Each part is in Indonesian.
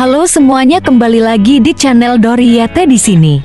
Halo semuanya kembali lagi di channel Doriyate di sini.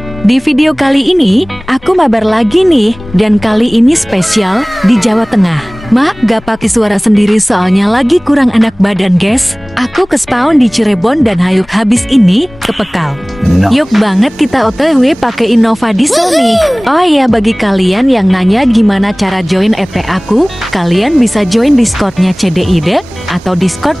Di video kali ini, aku mabar lagi nih, dan kali ini spesial di Jawa Tengah. Mak, gak pakai suara sendiri soalnya lagi kurang enak badan guys. Aku ke spawn di Cirebon dan hayuk habis ini ke Pekal. No. Yuk banget kita OTW pakai Innova Diesel nih. Oh iya bagi kalian yang nanya gimana cara join EP aku, kalian bisa join Discordnya CDID atau Discord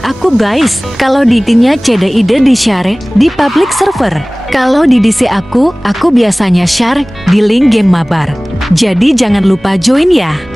aku guys. Kalau di nya CDID di share di public server. Kalau di DC aku, aku biasanya share di link game mabar. Jadi jangan lupa join ya.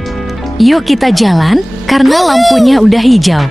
Yuk kita jalan, karena lampunya udah hijau.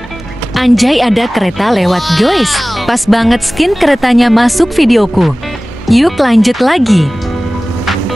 Anjay ada kereta lewat guys. Pas banget skin keretanya masuk videoku. Yuk lanjut lagi.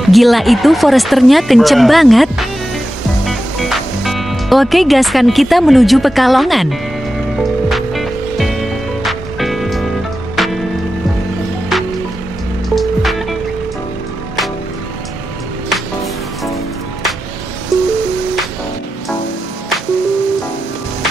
Gila itu foresternya kenceng banget. Oke gaskan kita menuju Pekalongan.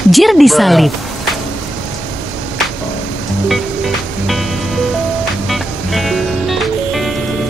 Jir disalib.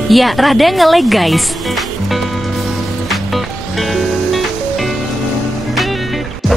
Ya, rada ngelag guys.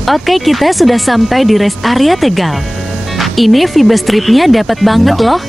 Oke, kita sudah sampai di rest area Tegal. Ini Vibes tripnya dapat banget No. loh.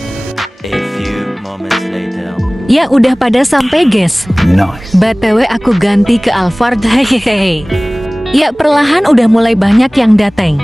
Moments later. Ya udah pada sampai guys. Nice. BTW aku ganti ke Alphard hehehe. Ya perlahan udah mulai banyak yang dateng.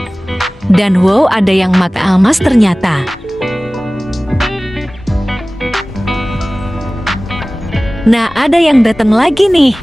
Dan wow ada yang mak almas ternyata. Nah ada yang datang lagi nih.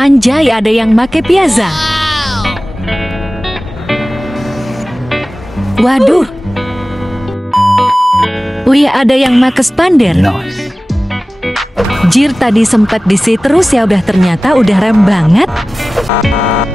Anjay ada yang make piazza. Waduh. Wih ada yang make spander. Nice. Jir tadi sempat disi terus ya udah ternyata udah rem banget.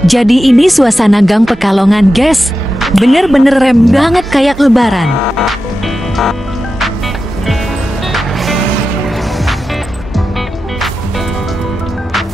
Jadi ini suasana gang Pekalongan guys. Bener-bener rem banget kayak lebaran.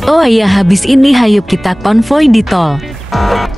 Oh iya habis ini hayuk kita konvoy di tol.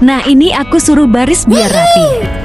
Nah ini aku suruh baris biar rapi.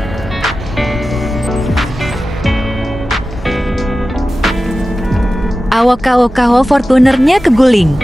Awok-awok Fortunernya keguling.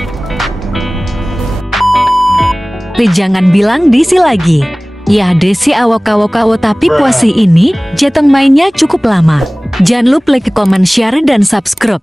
Jangan bilang Desi lagi. Ya Desi awok-awok tapi puasi ini, jateng mainnya cukup lama. Jangan lupa like, comment, share, dan subscribe.